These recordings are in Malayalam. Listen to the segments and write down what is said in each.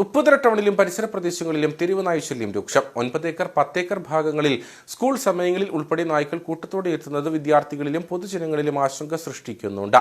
ഉപ്പുതറ ടൗണിലും പരിസര പ്രദേശങ്ങളിലും തെരുവ് നായ്ശല്യം രൂക്ഷം. ഒൻപത് ഏക്കർ പത്തേക്കർ ഭാഗങ്ങളിൽ സ്കൂൾ സമയങ്ങളിൽ ഉൾപ്പെടെ നായ്ക്കൾ കൂട്ടത്തോടെ എത്തുന്നത് വിദ്യാർത്ഥികളിലും പൊതുജനങ്ങളിലും ആശങ്ക സൃഷ്ടിക്കുന്നുണ്ട്.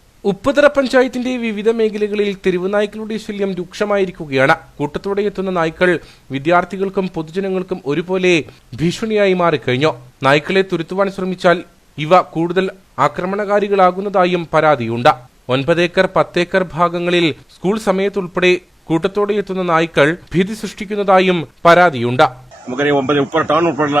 ഉപ്പുതറ പഞ്ചായത്തിന്റെ വിവിധ മേഖലകളിൽ തെരുവ് നായ്ക്കളുടെ ശല്യം രൂക്ഷമായിരിക്കുകയാണ്. കൂട്ടത്തോടെ എത്തുന്ന നായ്ക്കൾ വിദ്യാർത്ഥികൾക്കും പൊതുജനങ്ങൾക്കും ഒരുപോലെ ഭീഷണിയായി മാറിക്കഴിഞ്ഞു. നായ്ക്കളെ തുരുത്തുവാൻ ശ്രമിച്ചാൽ ഇവ കൂടുതൽ ആക്രമണകാരികളാകുന്നതായും പരാതിയുണ്ട്. ഒൻപതേക്കർ പത്തേക്കർ ഭാഗങ്ങളിൽ സ്കൂൾ സമയത്തുൾപ്പെടെ കൂട്ടത്തോടെ എത്തുന്ന നായ്ക്കൾ ഭീതി സൃഷ്ടിക്കുന്നതായും പരാതിയുണ്ട്. നമുക്കറിയാം ഒമ്പത് ഉപ്പറ ടൗൺ ഉൾപ്പെടെയുള്ള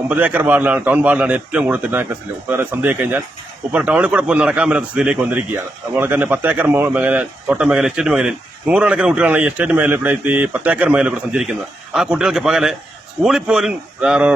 ഒമ്പത് ഏക്കർ വാർഡിലാണ് ടൗൺ വാർഡിലാണ് ഏറ്റവും കൂടുതൽ തിരുനാക്കസിൽ ഉപ്പേറെ സന്ധ്യ കഴിഞ്ഞാൽ ഉപ്പറ ടൗണിൽ കൂടെ പോയി നടക്കാൻ പറ്റാത്ത സ്ഥിതിയിലേക്ക് വന്നിരിക്കുകയാണ്. അതുപോലെ തന്നെ പത്തേക്കർ മേഖല തോട്ടം മേഖല എസ്റ്റേറ്റ് മേഖലയിൽ നൂറുകണക്കിന് കുട്ടികളാണ് ഈ എസ്റ്റേറ്റ് മേഖലയിൽ കൂടെ ഈ പത്തേക്കർ മേഖലയിൽ കൂടെ സഞ്ചരിക്കുന്നത്. ആ കുട്ടികൾക്ക് പകലെ സ്കൂളിൽ പോലും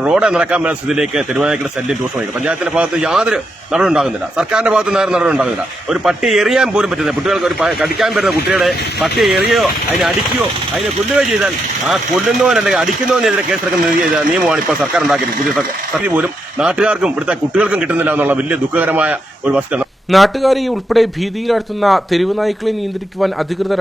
റോഡ് നടക്കാൻ പറ്റുന്ന സ്ഥിതിയിലേക്ക് തിരുവനന്തപുരം ശല്യം രൂക്ഷമായിരിക്കും പഞ്ചായത്തിന്റെ ഭാഗത്ത് യാതൊരു നടപടി ഉണ്ടാകുന്നില്ല സർക്കാരിന്റെ ഭാഗത്ത് നേരെ നടപടി ഉണ്ടാകുന്നില്ല ഒരു പട്ടി എറിയാൻ പോലും പറ്റുന്നില്ല. കുട്ടികൾക്ക് ഒരു കടിക്കാൻ പറ്റുന്ന കുട്ടിയുടെ പട്ടി എറിയോ അതിനെ അടിക്കുകയോ അതിനെ കൊല്ലുകയോ ചെയ്താൽ ആ കൊല്ലുന്നവൻ അല്ലെങ്കിൽ അടിക്കുന്നവനെതിരെ കേസെടുക്കുന്ന നിയ- നിയമമാണ് ഇപ്പോൾ സർക്കാർ ഉണ്ടാക്കിയത് പുതിയ സർക്കാർ പോലും നാട്ടുകാർക്കും ഇവിടുത്തെ കുട്ടികൾക്കും കിട്ടുന്നില്ല എന്നുള്ള വലിയ ദുഃഖകരമായ ഒരു വസ്തുത. നാട്ടുകാരെ ഉൾപ്പെടെ ഭീതിയിലാഴ്ത്തുന്ന തെരുവുനായ്ക്കളെ നിയന്ത്രിക്കുവാൻ അധികൃതർ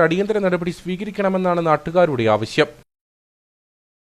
അടിയന്തര നടപടി സ്വീകരിക്കണമെന്നാണ് നാട്ടുകാരുടെ ആവശ്യം.